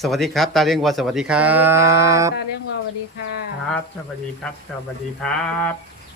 สวัสดีครับตาเลียงวัวสวัสดีครับ ตาเลี้ยงวัวสวัสดีค่ะครับ สวัสดีครับ สวัสดีครับ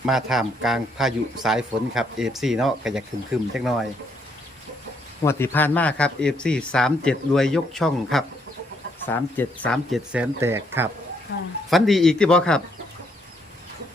มาท่ามกลางพายุสายฝนครับเอฟซีเนาะก็อยากคึมๆจักหน่อยงวดที่ผ่านมาครับเอฟซีสามเจ็ดรวยยกช่องครับสามเจ็ดสามเจ็ดแสนแตกครับค่ะฝันดีอีกที่บอครับ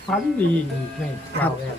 ฝันดีนี่ครัเราบเอง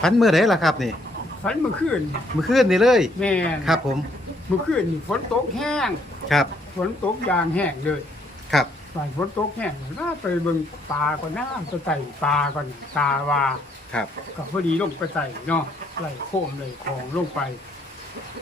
ฝันเมื่อไหร่ล่ะครับนี่ฝันเมื่อคืนเมื่อคืนนี่เลยแม่นครับผมเมื่อคืนนี่ฝนตกแห้ง ครับ ฝนตกอย่างแห้งเลยครับฝ่ายฝนตกแห้งน่าไปเบิ่งปลาก่อนน้ำจะไต่ปลาก่อนตาว่าครับ ก็พอดีลงไปไต่เนาะไหลโค้มเลยของลงไป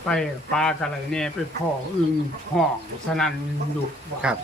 ไปปลากระไรแน่ไปพ่ออึงห้องสนันดุว่าครับ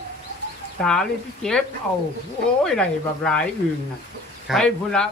ตาเลยไปเก็บเอา โอ้ยไรแบบหลายอึงน่ะครัไปบพุ่นละ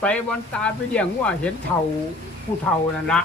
ไปบอนตาไปเลี้ยงงัวเห็นเท่าผู้เท่านั่นละ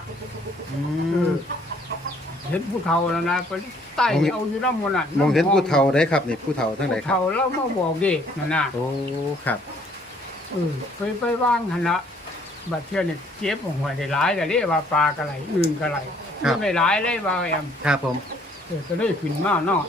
อืเอมอ เห็นผู้เท่านั่นนะไปไต่มองเห็นเอาอยู่น้ำมันน่ะมองเห็นำผู้เฒ่าได้ครับนี่ผู้เฒ่าทั้งหลายผู้ครับเท่าแล้วมาบอกเด็กนั่นน่ะโอ้ครับ เออไปไปว่างหันละบัดเที่ยวนี่เก็บหัวได้หลายแต่เรียกว่าปลากระไรอึ่งกระไรไม่หลายเลยว่าแอมครับผมเออก็เลยขึ้นมานอน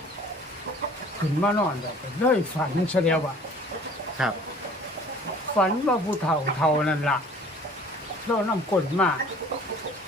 ขึ้นมานอนแบบเลยฝันเสียแล้วว่า ครับฝันว่าผู้เฒ่าเท่านั่นล่ะเราน้ำกลนมาก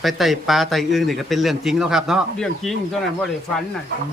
ไปไต่ปลาไต่อึ่งนี่ก็เป็นเรื่องจริงเนาะครับเนาะเรื่องจริงตัวนั้นว่าได้ฝันนั่นอื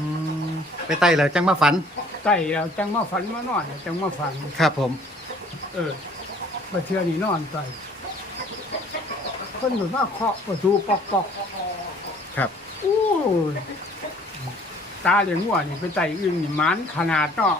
มไปไต่แล้วจังมาฝันใต้เราจังมาฝันมานอนจังมาฝัน ครับผม เออมาเทื่อนี่นอนไปคนเหมือนว่าเคาะประตูปอกปอกครับ อู้ยตาเลี้ยงวัวนี่ไปไต่อึ่งนี่หมันขนาดเนาะ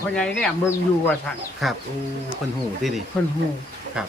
พ่อใหญ่เนี่ยมึงอยู่ว่าท่านครับโอ้เพิ่นหูที่นี่เพิ่นหูครับ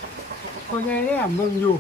พ่อใหญ่เนี่ยมึงอยู่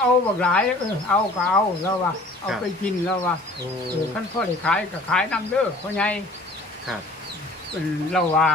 เอาบักหลายเออเอาก็เอาแล้วว่าเอาไปกินแล้วว่าโอ้เออขั้นพ่อได้ขายก็ขายน้ำเด้อพ่อใหญ่ครับเป็นเล่าว่า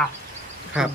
ครับ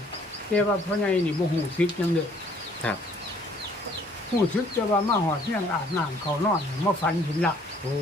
แต่ว่าพ่อใหญ่นี่บ่หูซึกหยังเด้อครับหูซึกจะว่ามาหอดเที่ยงอาบน้ำเขานอนมาฝันเห็นละโอ้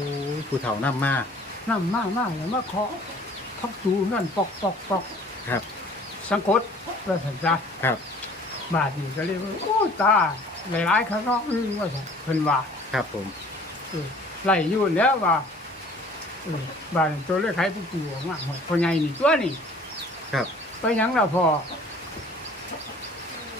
ผู้เฒ่านำมาน้ำมากมากเลยมาเคาะทับตูนั่นปอกปอกปอกครับ สังกตว่าสันจ้ะครับบาดนี่ก็เลยว่าโอ้ตา หลายๆข้างนอกอึ้งว่าสันเพิ่นว่าครับผม เออไล่อยู่แล้วว่าเออบาดนี่ตัวเลขใครผู้ตัวมาหมดพ่อใหญ่นี่ตัวนี่ครับ ไปหยังเราพอ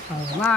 เออมา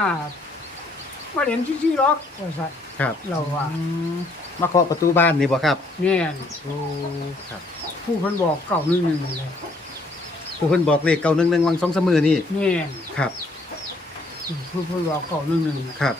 มาเห็นชื่อๆหรอกว่าสันครับเราว่าอืมมาเคาะประตูบ้านนี่บ่ครับ แม่นโอ้ครับผู้คนบอกเก่าหนึ่งหนึ่งเลยผู้เพิ่นบอกเลขเก่าหนึ่งหนึ่งวังสองสามมือนี่แม่นครับ ผู้คนบอกเก่าหนึ่งหนึ่งครับ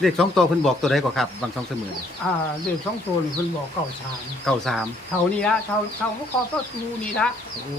เลขสองตัวเพิ่นบอกตัวใดก็ครับวังสองสามมือนี่อ่าเด็กสองตัวนี่คนบอกเก่าสามเก้าสามเท่านี้ละเท่าเท่าก็ขอก็ดูนี่ละโอ้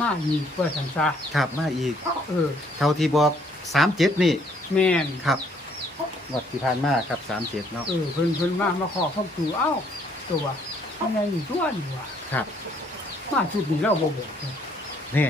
มาอีกเพื่อสันซาครับมาอีก เออ เท่าที่บอกสามเจ็ดนี่แม่นครับงวดที่ผ่านมาครับสามเจ็ดเนาะเออเพิ่นเพิ่นมามาขอข้อตูเอ้าตัวยังไงนี่ตัวนี่วะครับมาจุดนี้เราบ่บอกนี่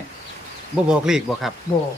บ่บอกเลขบ่ครับบอก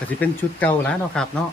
ก็สิเป็นชุดเก่าแล้วเนาะครับ เนาะ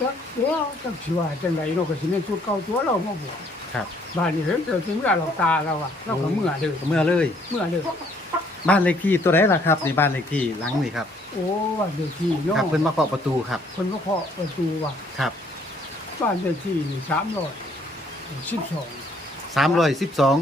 จักเดียวจักสิว่าจังไดเนาะก็สิเป็นชุดเก่าตัวเรามาบอกครับบ้านนี้เห็นเจอสิเมื่อเราตาเราอะเราก็เมื่อเด้อเมื่อเลย เมื่อเด้อบ้านเลขที่ตัวไหนล่ะครับในบ้านเลขที่หลังนี่ครับ โอ้บ้านเลขที่เนาะครับเพิ่นมาเคาะประตูครับคนก็เคาะประตูว่ะครับ บ้านเลขที่นี่สามร้อยสิบสอง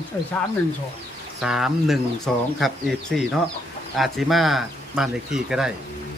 312เอ้ยสามหนึ่งสอง312ครับ14เนาะอาจสิมาบ้านเลขที่ก็ได้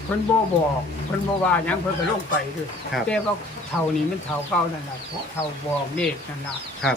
เพิ่นบ่บอกเพิ่นบ่ว่าหยังเพิ่นก็ลงไปด้วยครับ แต่ว่าเท่านี้มันเท่าเก่านั่นน่ะเท่าบอกเลขนั่นน่ะครับ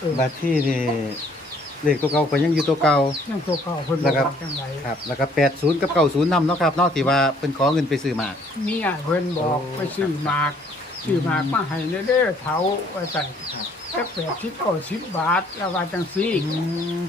เออบัดที่นี่เลขตัวเก่าก็ยังอยู่ตัวเก่า ยังตัวเก่าเพิ่นแล้บ่วครับบอกจังไดครับแล้วก็80กับ90นำเนาะครับเนาะที่ว่าเพิ่นขอเงินไปซื้อหมาก เมียเพิ่นบอกโอ้ไปซื้อหมาก ซื้อหมากมาให้เด้อๆเท่าว่าซั่นครับจัก80 90บาทแล้วว่าจังซี่อืม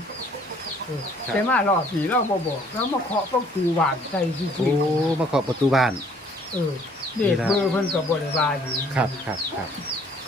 เออครับแต่มารอบนี้เราบ่บอกแล้วมาเคาะประตูบ้านใจซื่โอ้อมาเคาะประตูบ้าน ๆเออเด็กเบอร์เพิ่นก็บ่ได้ว่าอยู่ครับครับครับ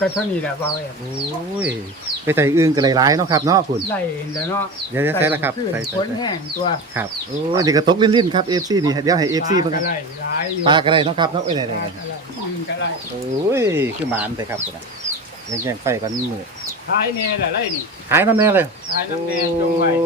ก็เท่านี้แหละว่าแอมโอ้ย ไปไต่อึ้งกันหลายๆเนาะครับเนาะคุณ ไล่แล้วเนาะเดี๋ยวจะใส่ละครับขึ้นใส่ฝใส่นแห้งตัวครับ โอ้ยนี่ก็ตกลิ้นๆครับ FC นี่เดี๋ยวให้ FC เพิ่นปกัลานก็ไล่หลายอยู่ปลาก็ได้เนาะครับเนาะเอ้ยไหนปลาก็ไล่ยิงก็ไล่ๆโอ้ย คือหมานแต่ครับคุณน่ะยังแย่งไฟกันมือขายแน่แหละไล่นี่ขายน้ำแน่เลยขายน้ำแน่จงไว้โอ้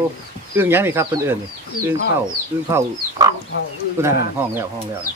อึ้งหยังนี่ครับเพิ่นเอิ้นนี่อึ้งเผาอึ้งเผาเผาอื่นตัวนั้นน่ะห้องแล้วห้องแล้วนะ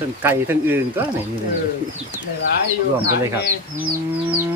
ทั้งไก่ทั้งอื่นก็นี่นี่เอเลยอหลายๆอยู่ร่วมกันเลยครับอื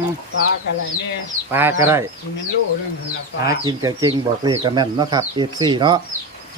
มปลาก็อะไรเนี่ยปลาก็ได้กินเป็นโลนึงละปลาหากินแต่จริงบอกเลขกับแม่นเนาะครับ FC เนาะ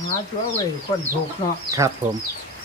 หาตัวไว้คนถูกเนาะครับ ผม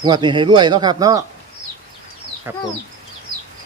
งวดนี้ให้รวยเนาะครับ เนาะครับผม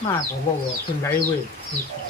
มาผมบอกว่าคนไรเว้ย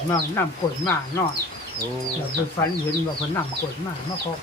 มานํกดมานอนโอ้เราไปฝันเห็นว่าคนนํกดมามาเคาะ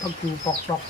พักจูปอกปอก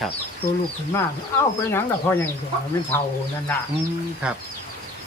ครับตัวลูกขึ้นมาเอ้าไปหนังแต่พอใหญ่ตัวมันเท่านั่นน่ะอืมครับ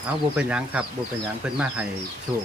เอาบ่เป็นหยังครับบ่เป็นหยังเพิ่นมาให้โชค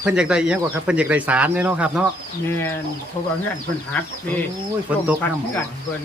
เพิ่นอยากได้อีหยังกว่าครับเพิ่นอยากได้สารเนี่ยเนาะครับเนาะ แม่นเพราะว่าเงื่อนเพิ่นหักนี่โอ้ยฝนตกพัดน้ำ เงื่อนเพิ่น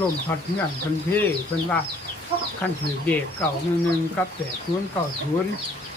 ลมพัดเงื่อนเพิ่นพี่เพิ่นว่าขั้นถือเด็กเก่าหนึ่งหนึ่งกับแปดศูนย์เก่าศูนย์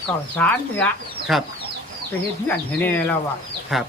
เก่าสามเนี่ยครับไปเฮ็ดเงื่อนให้แน่แล้วว่ะครับ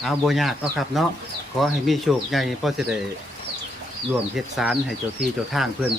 เอาบ่ยากเนาะครับเนาะขอให้มีโชคใหญ่พอสิได้ ร่วมเฮ็ดสารให้เจ้าที่เจ้าทางเพิ่น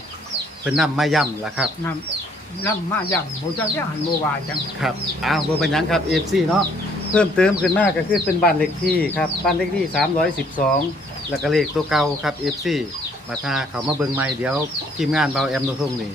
เพิ่นนำมาย่ำล่ะครับนำนำมาอย่างโมจักอย่างหันโมวาจังครับเอาบ่เป็นหยังครับ FC เนาะเพิ่มเติมขึ้นมาก็คือเป็นบ้านเลขที่ครับบ้านเลขที่ 312 แล้วก็เลขตัวเก่าครับ FC มาถ้าเขามาเบิ่งใหม่เดี๋ยวทีมงานเบาแอมโนทงนี่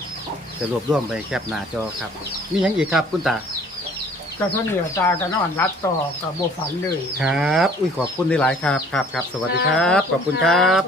จะรวบรวมไปแคปหน้าจอครับมีหยังอีกครับคุณตา ก็เท่านี้ตาก็นอนรับต่อกับโบฝันเลยครับ อุ้ยขอบคุณหลายๆครับครับครับ สวัสดีครับ ขอบคุณครับ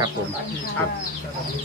ครับผม ครับ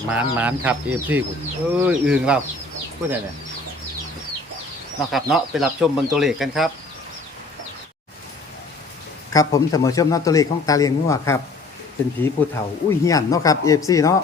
หมานหมานครับ FC คุณเอ้ยอึงเราพูดได้เนี่ยเนาะครับเนาะไปรับชมเบิ่งตัวเลขกันครับ ครับผมเสมอชมเนาะตัวเลขของตาเลียงงัวครับ เป็นผีผู้เฒ่า อุ้ยเฮียนเนาะครับ FC เนาะ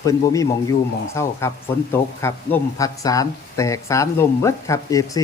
เพิ่นบ่มีหมองอยู่หมองเศร้าครับ ฝนตกครับลมพัดสารแตกสารลมเบิดครับ FC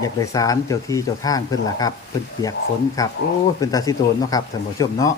อยากได้สารเจ้าที่เจ้าทางเพิ่นล่ะครับเพิ่นเปียกฝนครับโอ้เป็นตาสิโตนเนาะครับท่านผู้ชมเนาะ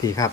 พี่ครับ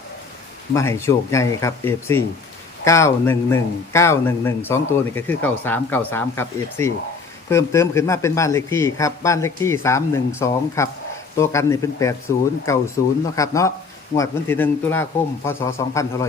มาให้โชคใหญ่ครับ FC 911 911 2ตัวนี่ก็คือ93 93ครับ FC เพิ่มเติมขึ้นมาเป็นบ้านเลขที่ครับบ้านเลขที่312ครับตัวกันนี่เป็น80 90เก่าศูนย์เนาะครับเนาะงวดวันที่1ตุลาคมพศ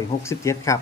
2567ครับ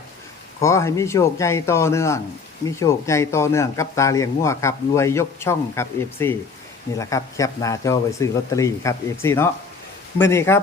ขอให้มีโชคใหญ่ต่อเนื่อง มีโชคใหญ่ต่อเนื่องกับตาเลียงงัวครับรวยยกช่องครับ FC นี่แหละครับแคปหน้าจอไว้ซื้อลอตเตอรี่ครับ FC เนาะเมื้อนี้ครับ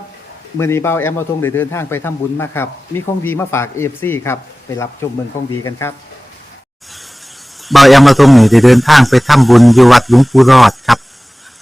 เมื่อนี้เบาแอมมาทงได้เดินทางไปทำบุญมาครับ มีของดีมาฝากเอฟซีครับไปรับชมเมืองของดีกันครับเบาแอมมาทงนี่ได้เดินทางไปทำบุญอยู่วัดหลวงปู่รอดครับ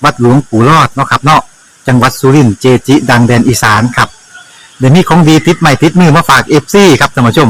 วัดหลวงปู่รอดเนาะครับเนาะจังหวัดสุรินทร์เจจิ ดังแดนอีสานครับเดี๋ยวนี้ของดีติดใหม่ติดมือมาฝากเอฟซีครับท่านผู้ชม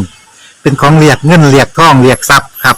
เป็นของเรียกเงินเรียกทองเรียกทรัพย์ครับ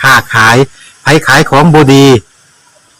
ค้าขายไผขายของบดี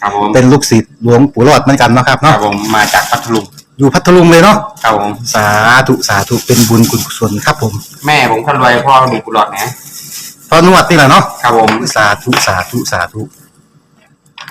ครับผมเป็นลูกศิษย์หลวงปู่รอดเหมือนกันเนาะครับครัเนาะบผมมาจากพัทลุงอยู่พัทลุงเลยเนาะครับผมสาธุสาธุเป็นบุญคุณกุศลครับผมแม่ผมคนรวยพ่อมีกุหลาบนะพอนวดนี่แหละเนาะครับผมสาธุสาธุสาธุ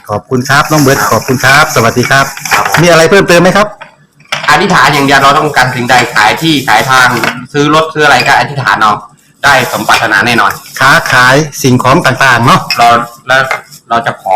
ขอบคุณครับน้องเบิร์ตขอบคุณครับ สวัสดีครับ ครับผมมีอะไรเพิ่มเติมไหมครับ อธิษฐานอย่างเดียวเราต้องการสิ่งใดขายที่ขายทางซื้อรถซื้ออะไรก็อธิษฐานเอาได้สมปรารถนาแน่นอน ค้าขายสิ่งของต่างๆเนาะเราแล้วเราจะขอ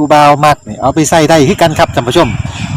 ผู้บ่าวมักนี่เอาไปใส่ได้คือกันครับท่านผู้ชม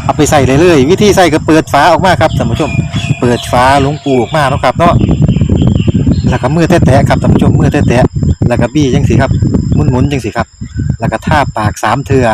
เอาไปใส่เลยเลยวิธีใส่ก็เปิดฝาออกมาครับท่านผู้ชม เปิดฝาหลวงปูออกมาเนาะครับเนาะแล้วก็มือแตะๆครับท่านผู้ชมมือแตะๆแล้วก็บี้จังสิครับหมุนๆจังสิครับ แล้วก็ท่าปากสามเทือ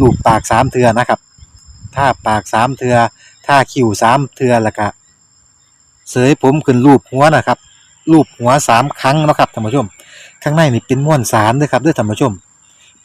ลูบปากสามเทือนะครับท่าปากสามเทือท่าคิ้วสามเทือแล้วก็เสยผมขึ้นรูปหัวนะครับรูปหัวสามครั้งนะครับท่านผู้ชม ข้างในนี่เป็นม้วนสารด้วยครับด้วยท่านผู้ชม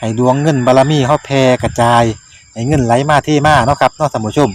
ให้ดวงเงินบารมีเขาแผ่กระจาย ให้เงินไหลมาที่มาเนาะครับเนาะท่านผู้ชม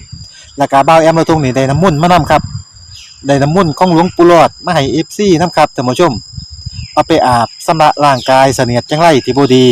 แล้วก็เบาแอมเราทงนี่ได้น้ำมุ่นมานํครับได้น้ำมุ่นของหลวงปู่หลอดมาให้เอฟซีนํครับท่านผู้ชม เอาไปอาบสำระร่างกายเสนียดจังไรที่บดี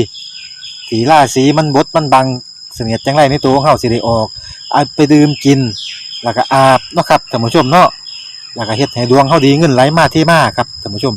สีล่าสีมันบดมันบังเสนียดจังไรในตัวของเฮาสิได้ออกเอาไปดื่มกิน แล้วก็อาบเนาะครับท่านผู้ชมเนาะ แล้วก็เฮ็ดให้ดวงเฮาดีเงินไหลมาที่มาครับท่านผู้ชม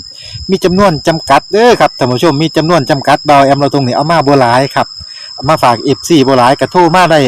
มีจำนวนจำกัดเด้อครับท่านผู้ชมมีจำนวนจำกัดเบาแอมเราตรงนี้เอามาบ่หลายครับเอามาฝาก FC บ่หลายก็โทรมาได้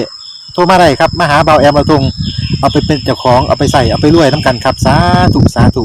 โทรมาได้ครับมาหาเบาแอมเราตรงเอาไปเป็นเจ้าของเอาไปใส่เอาไปรวยนํกันครับสาธุสาธุ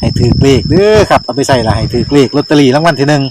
ให้ถือเลขเด้อครับเอาไปใส่ละให้ถือเลขลอตเตอรี่รางวัลที่หนึ่ง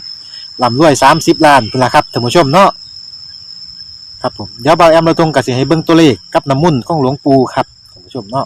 ลำรวย30ล้านพุ่นละครับท่านผู้ชมเนาะครับผมเดี๋ยวเบาแอมเราตรงกับสิให้เบิ่งตัวเลขกับน้ำมุ่นของหลวงปู่ครับท่านผู้ชมเนาะ